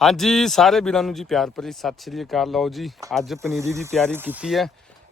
ਹਾਂਜੀ, ਸਾਰੇ ਵੀਰਾਂ ਨੂੰ ਜੀ ਪਿਆਰ ਭਰੀ ਸਤਿ ਸ਼੍ਰੀ ਅਕਾਲ। ਲਓ ਜੀ, ਅੱਜ ਪਨੀਰੀ ਦੀ ਤਿਆਰੀ ਕੀਤੀ ਹੈ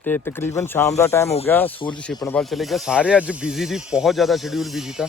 ਤੇ ਤਕਰੀਬਨ ਸ਼ਾਮ ਦਾ ਟਾਈਮ ਹੋ ਗਿਆ, ਸੂਰਜ ਛਿਪਣ ਵੱਲ ਚਲੇ ਗਿਆ। ਸਾਰੇ ਅੱਜ ਬਿਜ਼ੀ ਦੀ ਬਹੁਤ ਜ਼ਿਆਦਾ ਸ਼ਡਿਊਲ ਬਿਜ਼ੀ ਤਾਂ।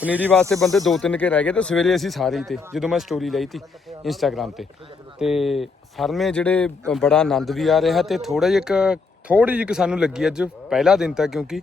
ਪਨੀਰੀ ਵਾਸਤੇ ਬੰਦੇ ਦੋ ਤਿੰਨ ਕੇ ਰਹਿ ਗਏ ਤੇ ਸਵੇਰੇ ਅਸੀਂ ਸਾਰੇ ਹੀ ਤੇ, ਜਦੋਂ ਮੈਂ ਸਟੋਰੀ ਲਈ ਤੀ ਇੰਸਟਾਗ੍ਰam ਤੇ। ਤੇ ਫਰਮੇ ਜਿਹੜੇ ਬੜਾ ਆਨੰਦ ਵੀ ਆ ਰਿਹਾ ਤੇ ਥੋੜਾ ਜਿਹਾ ਇੱਕ ਥੋੜੀ ਜਿਹੀ ਸਾਨੂੰ ਲੱਗੀ ਅੱਜ ਪਹਿਲਾ ਦਿਨ ਤਾਂ ਕਿਉਂਕਿ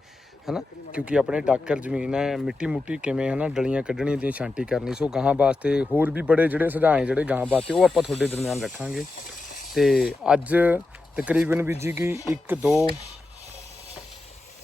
ਹਨਾ? ਕਿਉਂਕਿ ਆਪਣੇ ਡਾਕਰ ਜ਼ਮੀਨ ਹੈ ਮਿੱਟੀ ਮੁੱਟੀ ਕਿਵੇਂ ਹਨਾ ਡਲੀਆਂ ਕੱਢਣੀਆਂ ਦੀਆਂ ਛਾਂਟੀ ਕਰਨੀ ਸੋ ਗਾਹਾਂ ਵਾਸਤੇ ਹੋਰ ਵੀ ਬੜੇ ਜਿਹੜੇ ਸੁਝਾਅ ਜਿਹੜੇ ਗਾਹਾਂ ਵਾਸਤੇ ਉਹ ਆਪਾਂ ਤੁਹਾਡੇ ਦਰਮਿਆਨ ਰੱਖਾਂਗੇ। ਤੇ ਅੱਜ ਤਕਰੀਬਨ ਬੀਜੀ ਕੀ 1 2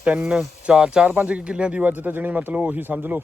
3 4 4 5 ਕਿੱਲਿਆਂ ਦੀ ਵੱਜ ਤਾਂ ਜਣੀ ਮਤਲਬ ਉਹੀ ਸਮਝ ਲਓ।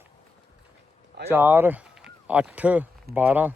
4 8 12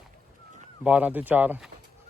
12 ਤੇ 4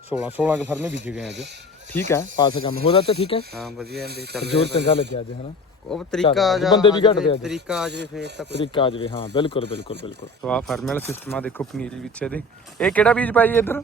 16 16 ਕੇ ਫਰਮੇ ਬੀਜੇ ਗਏ ਅੱਜ। ਠੀਕ ਹੈ ਪਾਸ ਕੰਮ। ਹੋ ਤਾਂ ਠੀਕ ਹੈ? ਹਾਂ ਵਧੀਆ ਹੁੰਦੇ ਚੱਲ ਜੋਰ ਚੰਗਾ ਲੱਗਿਆ ਅੱਜ ਹਨਾ? ਉਹ ਤਰੀਕਾ ਜਾ ਬੰਦੇ ਵੀ ਘੱਟਦੇ। ਤਰੀਕਾ ਆ ਜਾਵੇ ਫੇਰ ਤਾਂ ਤਰੀਕਾ ਆ ਜਾਵੇ ਹਾਂ ਬਿਲਕੁਲ ਬਿਲਕੁਲ ਬਿਲਕੁਲ। ਸੋ ਆ ਫਰਮੇ ਵਾਲਾ ਸਿਸਟਮ ਆ ਦੇਖੋ ਪਨੀਰੀ ਵਿੱਚ ਇਹਦੇ ਇਹ ਕਿਹੜਾ ਬੀਜ ਪਾਈ ਇੱਧਰ?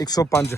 105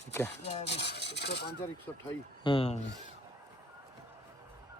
ਠੀਕ ਹੈ। 105 128 ਹੂੰ।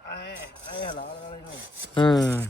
ਐ ਐ ਹਲਾਲ ਵਾਲੇ ਨੂੰ ਹੂੰ।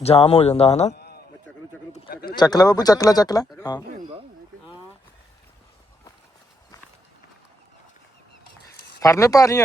ਜਾਮ ਹੋ ਜਾਂਦਾ ਹਨਾ? ਮੈਂ ਚੱਕ ਲੂ ਚੱਕ ਲੂ ਚੱਕ ਲੂ ਚੱਕ ਲੈ। ਬਾਬੂ ਚੱਕ ਲੈ ਚੱਕ ਲੈ ਹਾਂ ਹੁੰਦਾ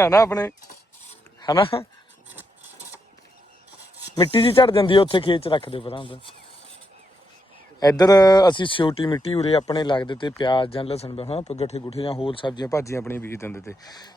ਨਾ ਆਪਣੇ। ਹਨਾ? ਮਿੱਟੀ ਜੀ ਝੜ ਜਾਂਦੀ ਹੈ ਉੱਥੇ ਖੇਤ ਚ ਰੱਖ ਦਿਓ ਪਰਾਂ ਤੇ ਇੱਧਰ ਅਸੀਂ ਸਿਓਟੀ ਮਿੱਟੀ ਉਰੇ ਆਪਣੇ ਲੱਗਦੇ ਤੇ ਪਿਆਜ਼ ਜਾਂ ਲਸਣ ਹਾਂ ਗੱਠੇ ਗੁੱਠੇ ਜਾਂ ਹੋਰ ਸਬਜ਼ੀਆਂ, ਭਾਜੀਆਂ ਆਪਣੀ ਬੀਜ ਦਿੰਦੇ ਤੇ।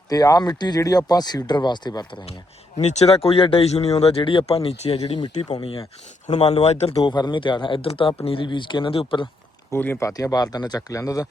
ਤੇ ਆਹ ਮਿੱਟੀ ਜਿਹੜੀ ਆਪਾਂ ਸੀਡਰ ਵਾਸਤੇ ਵਰਤ ਰਹੇ ਹਾਂ। ਨੀਚੇ ਦਾ ਕੋਈ ਐਡਾ ਇਸ਼ੂ ਨਹੀਂ ਆਉਂਦਾ, ਜਿਹੜੀ ਆਪਾਂ ਨੀਚੇ ਆ, ਜਿਹੜੀ ਮਿੱਟੀ ਪਾਉਣੀ ਹੈ ਹੁਣ ਮੰਨ ਲਓ ਇੱਧਰ ਦੋ ਫਰਮੇ ਤਿਆਰ ਹੈ ਇੱਧਰ ਤਾਂ ਪਨੀਰੀ ਬੀਜ ਕੇ ਇਹਨਾਂ ਦੇ ਉੱਪਰ ਗੋਲੀਆਂ ਪਾਤੀਆਂ, ਬਾਹਰ ਤਾਂ ਚੱਕ ਲੈਂਦਾ ਦਾ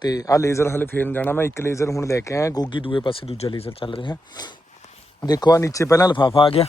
ਤੇ ਆਹ ਲੇਜ਼ਰ ਹਲੇ ਫੇਰਨ ਜਾਣਾ, ਮੈਂ ਇੱਕ ਲੇਜ਼ਰ ਹੁਣ ਲੈ ਕੇ ਆਇਆ, ਗੋਗੀ ਦੂਏ ਪਾਸੇ ਦੂਜਾ ਲੇਜ਼ਰ ਚੱਲ ਰਿਹਾ। ਦੇਖੋ ਆ ਨੀਚੇ ਪਹਿਲਾਂ ਲਿਫਾਫਾ ਆ ਗਿਆ।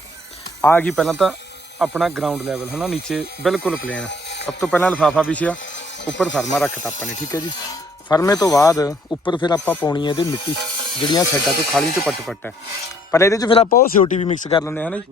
ਆ ਗਈ ਪਹਿਲਾਂ ਤਾਂ ਆਪਣਾ ਗਰਾਊਂਡ ਲੈਵਲ ਹਨਾ? ਨੀਚੇ ਬਿਲਕੁਲ ਪਲੇਨ ਸਭ ਤੋਂ ਪਹਿਲਾਂ ਲਿਫਾਫਾ ਵਿਛਿਆ ਉੱਪਰ ਫਰਮਾ ਰੱਖਤਾ ਆਪਾਂ ਨੇ ਠੀਕ ਹੈ ਜੀ? ਫਰਮੇ ਤੋਂ ਬਾਅਦ ਉੱਪਰ ਫਿਰ ਆਪਾਂ ਪਾਉਣੀ ਹੈ ਇਹਦੇ ਮਿੱਟੀ ਜਿਹੜੀਆਂ ਸਾਈਡਾਂ ਤੋਂ ਖਾਲੀ ਤੋਂ ਪੱਟ ਪੱਟ ਹੈ। ਪਰ ਇਹਦੇ ਚ ਫਿਰ ਆਪਾਂ ਉਹ ਸਿਓਟੀ ਵੀ ਮਿਕਸ ਕਰ ਲੈਂਦੇ ਹਾਂ ਨਾ ਜੀ?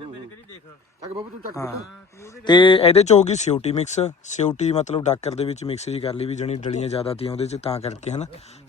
ਚੱਕ ਬਾਬੂ ਤੂੰ ਚੱਕ ਪੁੱਤ। ਤੇ ਇਹਦੇ ਚ ਹੋਗੀ ਸਿਓਟੀ ਮਿਕਸ ਸਿਓਟੀ ਮਤਲਬ ਡਾਕਰ ਦੇ ਵਿੱਚ ਮਿਕਸ ਜੀ ਕਰ ਲਈ ਵੀ ਜਣੀ ਡਲੀਆਂ ਜ਼ਿਆਦਾ ਤੀਆਂ ਉਹਦੇ ਚ ਤਾਂ ਕਰਕੇ ਹਨਾ?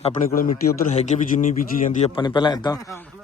ਆਪਣੇ ਕੋਲੇ ਮਿੱਟੀ ਉਧਰ ਹੈਗੇ ਵੀ ਜਿੰਨੀ ਬੀਜੀ ਜਾਂਦੀ ਆਪਾਂ ਨੇ ਪਹਿਲਾਂ ਇਦਾਂ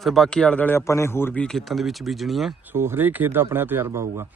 ਫਿਰ ਬਾਕੀ ਆਲੇ ਦੁਆਲੇ ਆਪਾਂ ਨੇ ਹੋਰ ਵੀ ਖੇਤਾਂ ਦੇ ਵਿੱਚ ਬੀਜਣੀ ਹੈ। ਸੋ ਹਰੇਕ ਖੇਤ ਦਾ ਆਪਣਾ ਤਜਰਬਾ ਹੋਊਗਾ।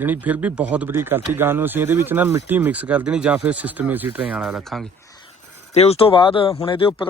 ਜਣੀ ਫਿਰ ਵੀ ਬਹੁਤ ਬਰੀਕ ਕਰਤੀ ਗਾਂ ਨੂੰ। ਅਸੀਂ ਇਹਦੇ ਵਿੱਚ ਨਾ ਮਿੱਟੀ ਮਿਕਸ ਕਰ ਦੇਣੀ ਜਾਂ ਫਿਰ ਸਿਸਟਮ ਅਸੀਂ ਟਰੇ ਵਾਲਾ ਰੱਖਾਂਗੇ। ਤੇ ਉਸ ਤੋਂ ਬਾਅਦ ਹੁਣ ਇਹਦੇ ਉੱਪਰ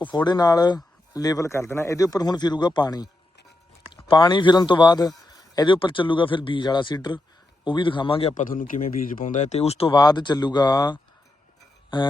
ਉਹ ਫੋੜੇ ਨਾਲ ਲੇਵਲ ਕਰ ਦੇਣਾ। ਇਹਦੇ ਉੱਪਰ ਹੁਣ ਫਿਰੂਗਾ ਪਾਣੀ। ਪਾਣੀ ਫਿਰਨ ਤੋਂ ਬਾਅਦ ਇਹਦੇ ਉੱਪਰ ਚੱਲੂਗਾ ਫਿਰ ਬੀਜ ਵਾਲਾ ਸੀਡਰ। ਉਹ ਵੀ ਦਿਖਾਵਾਂਗੇ ਆਪਾਂ ਤੁਹਾਨੂੰ ਕਿਵੇਂ ਬੀਜ ਪਾਉਂਦਾ ਹੈ। ਤੇ ਉਸ ਤੋਂ ਬਾਅਦ ਚੱਲੂਗਾ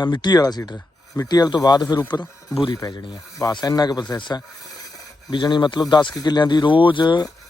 ਮਿੱਟੀ ਵਾਲਾ ਸੀਡਰ। ਮਿੱਟੀ ਵਾਲੇ ਤੋਂ ਬਾਅਦ ਫਿਰ ਉੱਪਰ ਬੂਰੀ ਪੈ ਜਾਣੀ ਹੈ। ਬਸ ਇੰਨਾ ਕੁ ਪ੍ਰੋਸੈਸ ਹੈ। ਬੀਜਣੀ ਮਤਲਬ 10 ਕੁ ਕਿੱਲਿਆਂ ਦੀ ਰੋਜ਼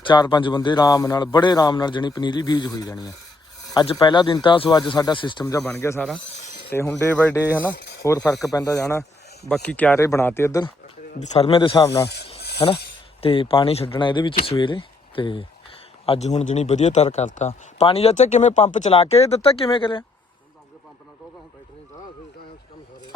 4-5 ਬੰਦੇ ਆਰਾਮ ਨਾਲ, ਬੜੇ ਆਰਾਮ ਨਾਲ ਜਣੀ ਪਨੀਰੀ ਬੀਜ ਹੋਈ ਜਾਣੀ ਹੈ ਅੱਜ ਪਹਿਲਾ ਦਿਨ ਤਾਂ ਸੋ ਅੱਜ ਸਾਡਾ ਸਿਸਟਮ ਜਿਹਾ ਬਣ ਗਿਆ ਸਾਰਾ। ਤੇ ਹੁਣ ਡੇ ਬਾਈ ਡੇ ਹਨਾ, ਹੋਰ ਫ਼ਰਕ ਪੈਂਦਾ ਜਾਣਾ। ਬਾਕੀ ਕਿਆਰੇ ਬਣਾਤੇ ਇੱਧਰ ਫਰਮੇ ਦੇ ਹਿਸਾਬ ਨਾਲ, ਹਨਾ। ਤੇ ਪਾਣੀ ਛੱਡਣਾ ਇਹਦੇ ਵਿੱਚ ਸਵੇਰੇ, ਤੇ ਅੱਜ ਹੁਣ ਜਣੀ ਵਧੀਆ ਤਰ ਕਰਤਾ। ਪਾਣੀ ਚਾਚਾ ਕਿਵੇਂ ਪੰਪ ਚਲਾ ਕੇ ਦਿੱਤਾ, ਕਿਵੇਂ ਕਰਿਆ?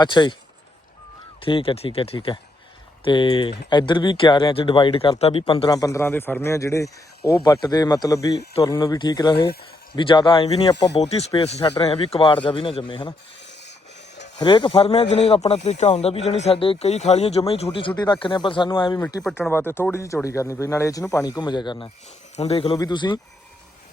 ਅੱਛਾ ਜੀ। ਠੀਕ ਹੈ ਠੀਕ ਹੈ ਠੀਕ ਹੈ। ਤੇ ਇੱਧਰ ਵੀ ਕਿਆਰਿਆਂ 'ਚ ਡਿਵਾਈਡ ਕਰਤਾ ਵੀ 15 15 ਦੇ ਫਰਮੇ ਆ ਜਿਹੜੇ, ਉਹ ਬੱਟ ਦੇ ਮਤਲਬ ਵੀ ਤੁਰਨ ਨੂੰ ਵੀ ਠੀਕ ਰਹੇ, ਵੀ ਜ਼ਿਆਦਾ ਐਂ ਵੀ ਨਹੀਂ ਆਪਾਂ ਬਹੁਤੀ ਸਪੇਸ ਛੱਡ ਰਹੇ ਆ ਵੀ ਕਵਾੜ ਜਾ ਵੀ ਨਾ ਜੰਮੇ, ਹਨਾ। ਹਰੇਕ ਫਰਮੇ ਜਣੀ ਆਪਣਾ ਤਰੀਕਾ ਹੁੰਦਾ ਵੀ ਜਣੀ ਸਾਡੇ ਕਈ ਖਾਲੀਆਂ ਜਮੇ ਹੀ ਛੋਟੀ ਛੋਟੀ ਰੱਖਦੇ ਆ, ਪਰ ਸਾਨੂੰ ਐ ਵੀ ਮਿੱਟੀ ਪੱਟਣ ਵਾਸਤੇ ਥੋੜੀ ਜਿਹੀ ਚੌੜੀ ਕਰਨੀ ਪਈ, ਨਾਲੇ ਇਹ 'ਚ ਨੂੰ ਪਾਣੀ ਘੁੰਮ ਜਾ ਕਰਨਾ। ਹੁਣ ਦੇਖ ਲਓ ਵੀ ਤੁਸੀਂ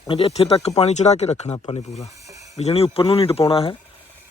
ਇੱਥੇ ਤੱਕ ਪਾਣੀ ਚੜਾ ਕੇ ਰੱਖਣਾ ਆਪਾਂ ਨੇ ਪੂਰਾ, ਵੀ ਜਣੀ ਉੱਪਰ ਨੂੰ ਨਹੀਂ ਟਪਾਉਣਾ ਹੈ,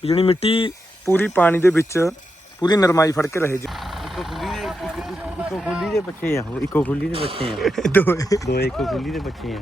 ਵੀ ਜਣੀ ਮਿੱਟੀ ਪੂਰੀ ਪਾਣੀ ਦੇ ਵਿੱਚ ਪੂਰੀ ਨਰਮਾਈ ਫੜ ਕੇ ਰਹੇ ਜੀ। ਇੱਕੋ ਖੁੱਲੀ ਦੇ ਇੱਕ- ਇੱਕ- ਇੱਕੋ ਖੁੱਲੀ ਦੇ ਬੱਚੇ ਆ ਉਹ ਇੱਕੋ ਖੁੱਲੀ ਦੇ ਬੱਚੇ ਆ ਦੋਏ। ਦੋ ਇੱਕੋ ਖੁੱਲੀ ਦੇ ਬੱਚੇ ਆ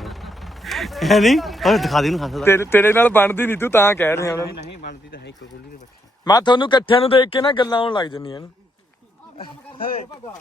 ਹੈ ਨਹੀਂ? ਉਹ ਦਿਖਾ ਦੇ ਨੂੰ ਹੱਸਦਾ ਤੇਰੇ ਤੇਰੇ ਨਾਲ ਬਣਦੀ ਨਹੀਂ ਤੂੰ ਤਾਂ ਕਹਿ ਰਿਹਾ ਉਹਨਾਂ ਨੂੰ ਨਹੀਂ ਬਣਦੀ ਤਾਂ ਹੈ ਇੱਕੋ ਖੁੱਲੀ ਦੇ ਬੱਚੇ ਮੈਂ ਤੁਹਾਨੂੰ ਇਕੱਠਿਆਂ ਨੂੰ ਦੇਖ ਕੇ ਨਾ ਗੱਲਾਂ ਆਉਣ ਲੱਗ ਜੰਨੀਆਂ ਨੇ।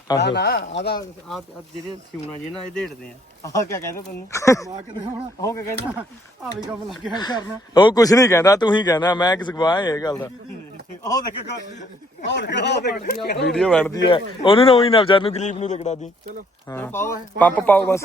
ਨਾ ਨਾ ਆਦਾ ਆ ਜਿਹੜੇ ਸਿਉਣਾ ਜੇ ਨਾ ਇਹ ਢੇੜਦੇ ਆ। ਆਹ ਕੀ ਕਹਿੰਦਾ ਤੈਨੂੰ? ਮਾ ਕਿਤੇ ਹੁਣ ਉਹ ਕੀ ਕਹਿੰਦਾ? ਆ ਵੀ ਕੰਮ ਲੱਗਿਆ ਕਰਨਾ। ਉਹ ਕੁਝ ਨਹੀਂ ਕਹਿੰਦਾ ਤੂੰ ਹੀ ਕਹਿੰਦਾ ਮੈਂ ਕਿਸ ਗਵਾਹ ਇਹ ਗੱਲ ਦਾ। ਉਹ ਦੇਖ ਉਹ ਦੇਖ ਉਹ ਦੇਖ। ਵੀਡੀਓ ਬਣਦੀ ਹੈ। ਉਹਨੂੰ ਨਾ ਉਹੀ ਨਾ ਗਲੀਬ ਨੂੰ ਤਕੜਾ ਦੀ। ਚਲੋ ਪਾਓ ਪੰਪ ਪਾਓ ਬਸ।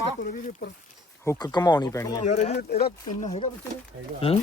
ਹੁੱਕ ਘਮਾਉਣੀ ਪੈਣੀ ਹੈ। ਯਾਰ ਇਹਦੀ ਇਹਦਾ ਪਿੰਨ ਹੈਗਾ ਵਿੱਚ ਹੂੰ?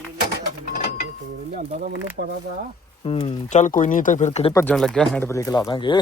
ਲਿਆਂਦਾ ਤਾਂ ਮੈਨੂੰ ਪਤਾ ਤਾਂ। ਹੂੰ ਚੱਲ ਕੋਈ ਨਹੀਂ ਤਾਂ ਫਿਰ ਕਿਹੜੇ ਭੱਜਣ ਲੱਗਿਆ ਹੈਂਡ ਬ੍ਰੇਕ ਲਾ ਦਾਂਗੇ।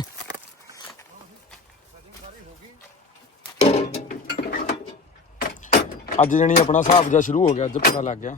ਅੱਜ ਜਣੀ ਆਪਣਾ ਹਿਸਾਬ ਜਿਹਾ ਸ਼ੁਰੂ ਹੋ ਗਿਆ ਅੱਜ ਪਤਾ ਲੱਗ ਗਿਆ।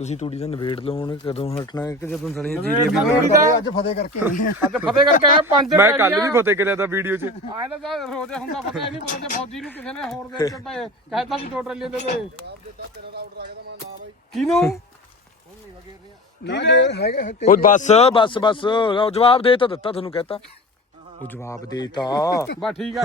ਤੁਸੀਂ ਤੂੜੀ ਦਾ ਨਵੇੜ ਲਓ ਹੁਣ ਕਦੋਂ ਹਟਣਾ ਹੈ ਕਿ ਜਦੋਂ ਸਣੀ ਜੀਰੇ ਵੀ ਅੱਜ ਫਤਿਹ ਕਰਕੇ ਆਏ ਆ ਅੱਜ ਫਤਿਹ ਕਰਕੇ ਆਏ ਪੰਜ ਮੈਂ ਕੱਲ ਵੀ ਫਤਿਹ ਕਰਿਆ ਤਾਂ ਵੀਡੀਓ 'ਚ। ਆਏ ਤਾਂ ਤਾਂ ਰੋਜ਼ੇ ਹੁੰਦਾ ਪਤਾ ਨਹੀਂ ਪਤਾ ਜੇ ਫੌਜੀ ਨੂੰ ਕਿਸੇ ਨੇ ਹੋਰ ਦੇ ਦਿੱਤੇ ਪਏ ਕਹਿਤਾ ਵੀ ਦੋ ਟਰੇਲੀਆਂ ਦੇ ਦੇ। ਕਿਹਨੂੰ? ਨਾ ਜੇ ਹੈਗਾ ਉਹ ਬਸ ਬਸ ਬਸ। ਉਹ ਜਵਾਬ ਦੇ ਤਾਂ ਦਿੱਤਾ ਤੁਹਾਨੂੰ ਕਹਤਾ। ਉਹ ਜਵਾਬ ਦੇਤਾ ਬਸ ਠੀਕ ਆ।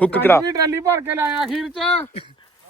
ਹੁੱਕ ਕਰਾ। ਵੀ ਟਰਾਲੀ ਭਰ ਕੇ ਲਾਇਆ ਅਖੀਰ ਚ।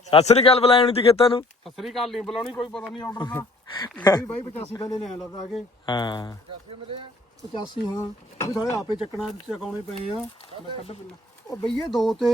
ਸਤਿ ਸ੍ਰੀ ਅਕਾਲ ਬੁਲਾਉਣੀ ਤੀ ਖੇਤਾਂ ਨੂੰ? ਸਤਿ ਸ੍ਰੀ ਅਕਾਲ ਨਹੀਂ ਬੁਲਾਉਣੀ ਕੋਈ ਪਤਾ ਨਹੀਂ ਆਰਡਰ ਦਾ। ਬਾਈ 85 ਥੱਲੇ ਨਹੀਂ ਆ ਲੱਗਦਾ ਕਿ। ਹਾਂ। 85 ਮਿਲੇ ਆ 85 ਹਾਂ। ਵੀ ਸਾਲੇ ਆਪੇ ਚੱਕਣਾ ਚਕਾਉਣੇ ਪਏ ਆ। ਮੈਂ ਕੱਢ ਪਿੰਨਾ ਉਹ ਬਈਏ ਦੋ ਤੇ।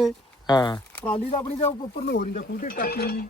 ਹਾਂ। ਟਰਾਲੀ ਦਾ ਆਪਣੀ ਦਾ ਉੱਪਰ ਲੋਹਰੀ ਦਾ ਖੂਟੇ ਟਾਕੀ ਜੀ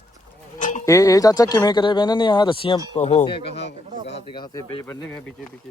ਇਹ ਇਹ ਚਾਚਾ ਕਿਵੇਂ ਕਰੇ ਵੇ ਨੇ ਆਹ ਰੱਸੀਆਂ ਉਹ? ਗਾਹਾਂ ਤੇ ਗਾਹਾਂ ਤੇ ਬੇਜ ਬੰਨੇ ਵੇ ਵਿੱਚੇ ਵਿੱਚੇ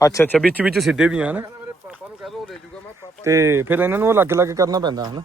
ਅੱਛਾ ਅੱਛਾ ਵਿੱਚ ਵਿੱਚ ਸਿੱਧੇ ਵੀ ਆ ਤੇ ਫਿਰ ਇਹਨਾਂ ਨੂੰ ਅਲੱਗ-ਅਲੱਗ ਕਰਨਾ ਪੈਂਦਾ ਹਨਾ?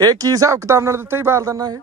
ਇਹ ਕੀ ਹਿਸਾਬ ਕਿਤਾਬ ਨਾਲ ਦਿੱਤਾ ਹੀ ਬਾਲ ਦਿੰਦਾ ਇਹ?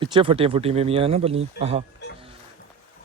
ਪਿੱਛੇ ਫਟੀਆਂ ਫੁੱਟੀਆਂ ਵੀ ਆ ਨਾ ਬੱਲੀ ਆਹਾ।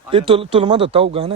ਇਹ ਤੁਲ ਤੁਲਮਾ ਦਿੱਤਾ ਹੋਊਗਾ ਨਾ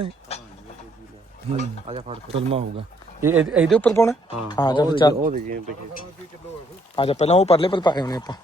ਤੁਲਮਾ ਹੋਊਗਾ। ਇਹ ਇਹਦੇ ਉੱਪਰ ਪਾਉਣਾ? ਹਾਂ ਜਾ ਉਹ ਦੇ ਆ ਜਾ ਪਹਿਲਾਂ ਉਹ ਪਰਲੇ ਪਰ ਪਾਏ ਹੋਣੇ ਆਪਾਂ।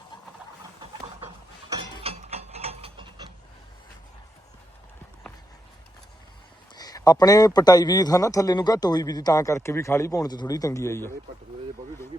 ਆਪਣੇ ਪਟਾਈ ਵੀ ਥਾ ਨਾ ਥੱਲੇ ਨੂੰ ਘੱਟ ਹੋਈ ਵੀ ਸੀ ਤਾਂ ਕਰਕੇ ਵੀ ਖਾਲੀ ਪਾਉਣ 'ਚ ਥੋੜੀ ਤੰਗੀ ਆਈ ਹੈ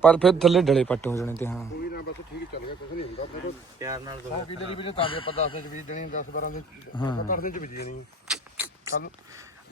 ਪਰ ਫਿਰ ਥੱਲੇ ਡਲੇ ਪੱਟ ਹੋ ਜਾਣੇ ਤੇ ਹਾਂ।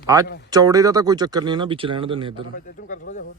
ਆ ਚੌੜੇ ਦਾ ਤਾਂ ਕੋਈ ਚੱਕਰ ਨਹੀਂ ਨਾ ਵਿੱਚ ਰਹਿਣ ਦਿੰਦੇ ਇੱਧਰ। ਇੱਧਰ ਨੂੰ ਕਰ ਥੋੜਾ ਜਿਹਾ ਹੋਰ।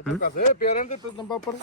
ਇੱਧਰ ਕਰ ਦੇ ਪਿਆਰਿਆਂ ਦੇ ਲੰਬਾ ਉੱਪਰ।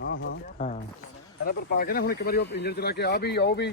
ਹਾਂ ਹਾਂ। ਹਾਂ। ਇਹਨਾਂ ਪਰ ਪਾ ਕੇ ਨਾ ਹੁਣ ਇੱਕ ਵਾਰੀ ਉਹ ਇੰਜਨ ਚਲਾ ਕੇ ਆ ਵੀ ਆਓ ਵੀ।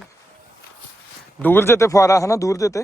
ਦੂਰ ਜੇ ਤੇ ਫੁਆਰਾ ਦੂਰ ਜੇ ਤੇ।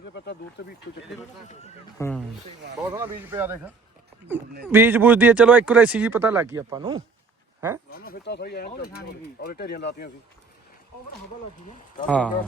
ਇਹਦੇ ਪਤਾ ਦੂਰ ਤੇ ਵੀ ਇੱਕੋ ਚੱਕਰ ਹੂੰ। ਬਹੁਤ ਸੋਹਣਾ ਬੀਜ ਪਿਆ ਦੇਖ। ਬੀਜ ਬੂਜ ਦੀ ਹੈ, ਚਲੋ ਐਕੂਰੇਸੀ ਜੀ ਪਤਾ ਲੱਗ ਗਈ ਆਪਾਂ ਨੂੰ ਹੈ? ਉਹਨੂੰ ਫਿਰ ਤਾਂ ਸਹੀ ਐਂ ਚੱਲਦੀ ਔਰ ਢੇਰੀਆਂ ਲਾਤੀਆਂ ਸੀ। ਹਾਂ।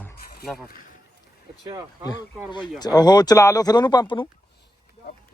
ਅੱਛਾ ਹਾਂ ਕਾਰਵਾਈ ਆ। ਚ- ਉਹ ਚਲਾ ਲਓ ਫਿਰ ਉਹਨੂੰ ਪੰਪ ਨੂੰ।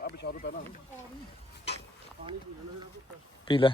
ਆ ਵਿਛਾ ਦੋ ਪਹਿਲਾਂ। ਪੀ ਲੈ।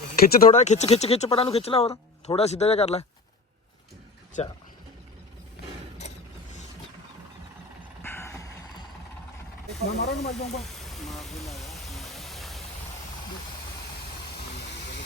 ਖਿੱਚ ਥੋੜਾ ਖਿੱਚ ਖਿੱਚ ਖਿੱਚ ਪਰਾਂ ਨੂੰ ਖਿੱਚ ਲੈ ਹੋਰ। ਥੋੜਾ ਸਿੱਧਾ ਜਿਹਾ ਕਰ ਲੈ। ਚਾ। ਮੈਂ ਮਾਰਾਂ ਨੂੰ ਮਰ ਜਾਊਂਗਾ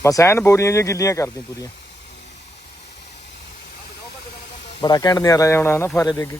ਬਸ ਐਨ ਬੋਰੀਆਂ ਜਿਹੀਆਂ ਗਿੱਲੀਆਂ ਕਰਦੀ ਪੂਰੀਆਂ। ਬੜਾ ਘੈਂਟ ਨਿਆਰਾ ਜਿਹਾ ਆਉਣਾ ਨਾ ਫਾਰੇ ਦੇ ਅੱਗੇ।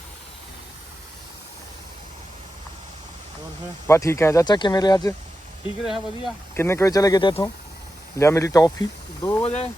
ਬਸ ਠੀਕ ਹੈ ਚਾਚਾ ਕਿਵੇਂ ਰਿਹਾ ਅੱਜ? ਠੀਕ ਰਿਹਾ ਵਧੀਆ। ਕਿੰਨੇ ਕੁ ਵਜੇ ਚਲੇ ਗਏ ਤੇ ਇੱਥੋਂ? ਲਿਆ ਮੇਰੀ ਟੌਫੀ। 2 ਵਜੇ।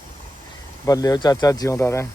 ਬੱਲੇ ਉਹ ਚਾਚਾ ਜਿਉਂਦਾ ਰਹਿ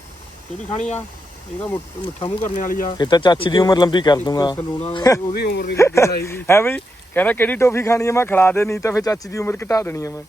ਕਿਹੜੀ ਖਾਣੀ ਆ? ਇਹਦਾ ਮੁੱਠ- ਮਿੱਠਾ ਮੂੰਹ ਕਰਨੇ ਵਾਲੀ ਆ। ਇਹ ਤਾਂ ਚਾਚੀ ਦੀ ਉਮਰ ਲੰਬੀ ਕਰ ਦੂੰਗਾ। ਸਲੂਣਾ ਉਹਦੀ ਉਮਰ ਨਹੀਂ ਚਾਹੀਦੀ ਹੈ ਬਈ ਕਹਿੰਦਾ ਕਿਹੜੀ ਟੋਫੀ ਖਾਣੀ ਹੈ ਮੈਂ ਖਿਲਾ ਦੇ ਨਹੀਂ ਤਾਂ ਫਿਰ ਚਾਚੀ ਦੀ ਉਮਰ ਘਟਾ ਦੇਣੀ ਹੈ ਮੈਂ।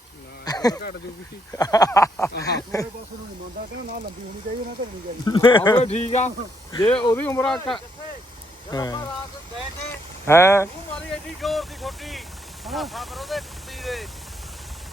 ਘਟ ਜੂਗੀ ਮੇਰੇ ਪਾਸੇ ਨੂੰ ਨਹੀਂ ਮੰਨਦਾ ਕਹਿੰਦਾ ਨਾ ਲੰਬੀ ਹੋਣੀ ਚਾਹੀਦੀ ਨਾ ਘਟਣੀ ਚਾਹੀਦੀ ਆਵੇ ਠੀਕ ਆ। ਜੇ ਉਹਦੀ ਉਮਰ ਆ ਕ- ਹੈ। ਮਾਰੀ ਐਡੀ ਜ਼ੋਰ ਦੀ ਛੋਟੀ ਹਨਾ? ਖਬਰ ਉਹਦੇ ਟੁੱਟੀ ਦੇ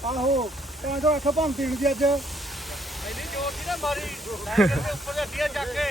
ਆਹੋ ਐਂ ਤਾਂ ਅੱਖ ਭੰਨ ਤੀਣ ਦੀ ਅੱਜ। ਐਡੀ ਜ਼ੋਰ ਦੀ ਨਾ ਮਾਰੀ। ਸਾਈਕਲ ਦੇ ਉੱਪਰ ਦੇ ਅੱਡੀਆਂ ਚੱਕ ਕੇ।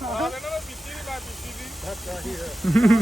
ਆਹ ਇਹਨਾਂ ਨੇ ਬੀਤੀ ਦੀ ਬਾਤ ਬੀਤੀ ਦੀ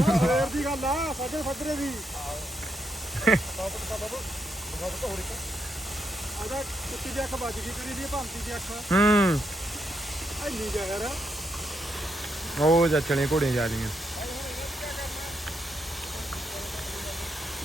ਸਵੇਰ ਦੀ ਗੱਲ ਆ ਸਾਜੇ ਫੱਦਰੇ ਦੀ। ਆਦਾ ਕੁੱਤੀ ਦੀ ਅੱਖ ਵੱਜ ਗਈ ਕਿਹੜੀ ਦੀ ਭੰਤੀ ਦੀ ਅੱਖ। ਹੂੰ। ਐਨੀ ਜਾ ਯਾਰ ਉਹ ਜਾ ਰਹੀਆਂ ਜਿੱਦ ਜਾ ਲੈ ਜਾ ਲੈ ਜਾ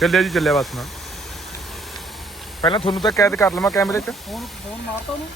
ਚੱਲਿਆ ਜੀ ਚੱਲਿਆ ਬਸ ਮੈਂ। ਪਹਿਲਾਂ ਤੁਹਾਨੂੰ ਤਾਂ ਕੈਦ ਕਰ ਲਵਾਂ ਕੈਮਰੇ 'ਚ ਫੋਨ ਫੋਨ ਮਾਰਤਾ ਉਹਨੂੰ?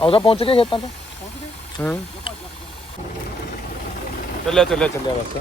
ਆਉਦਾ ਪਹੁੰਚ ਗਏ ਖੇਤਾਂ 'ਚ ਪਹੁੰਚ ਗਏ। ਹੂੰ। ਚੱਲਿਆ ਚੱਲਿਆ ਚੱਲਿਆ ਬਸ।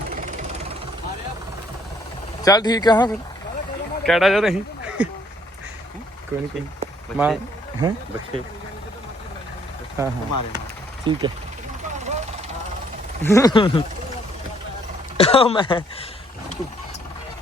ਚੱਲ ਠੀਕ ਆ ਹਾਂ ਫਿਰ। ਕਿਹੜਾ ਜਾ ਰਹੀ। ਕੋਈ ਨਹੀਂ ਕੋਈ ਨੀ। ਮਾਂ ਹੈ? ਬੱਚੇ। ਹਾਂ ਹਾਂ। ਮਾਰੇ ਠੀਕ ਹੈ। ਮੈਂ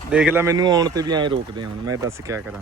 ਦੇਖ ਲੈ ਮੈਨੂੰ ਆਉਣ ਤੇ ਵੀ ਐਂ ਰੋਕਦੇ ਹੁਣ, ਮੈਂ ਦੱਸ ਕਿਆ ਕਰਾਂ।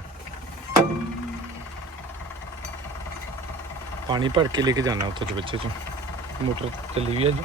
ਪਾਣੀ ਭਰ ਕੇ ਲੈ ਕੇ ਜਾਣਾ ਉੱਥੇ ਬੱਚੇ ਚ। ਮੋਟਰ ਚੱਲੀ ਵੀ ਅੱਜ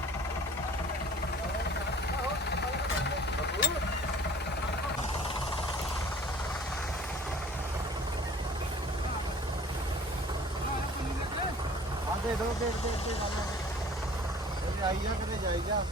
ਦੇ ਦੋ ਦੇ ਦੇ ਦੇ ਆਈ ਜਾ ਕਿਤੇ ਜਾਈ ਜਾ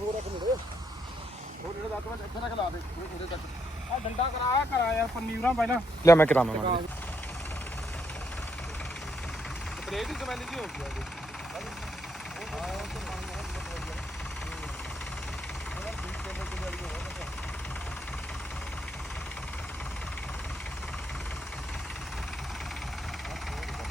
ਹੋਰ ਜਿਹੜਾ ਮੈਂ ਇੱਥੇ ਰੱਖ ਲਾ ਦੇ ਉਹਦੇ ਤੱਕ। ਆ ਡੰਡਾ ਕਰਾ ਕਰਾ ਯਾਰ ਪਨੀਰਾਂ ਪਹਿਲਾਂ। ਲੈ ਮੈਂ ਕਰਾਵਾਂ ਮਾੜੀ ਸਪਰੇਅ ਦੀ ਸਮੈਲ ਜੀ ਹੋ ਗਈ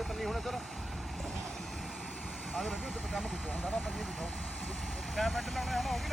ਰੱਖੋ ਕੇ ਪੰਨੀ ਸਰ। ਆਹ ਰੱਖੋ ਤੇ ਪਜਾਮਾ ਕੁਝ ਹੁੰਦਾ ਨਾ ਪੰਨੀ ਦਿਖਾਓ ਕੈਮਰਾ ਲਾਉਣੇ ਹੁਣ ਉਹ ਵੀ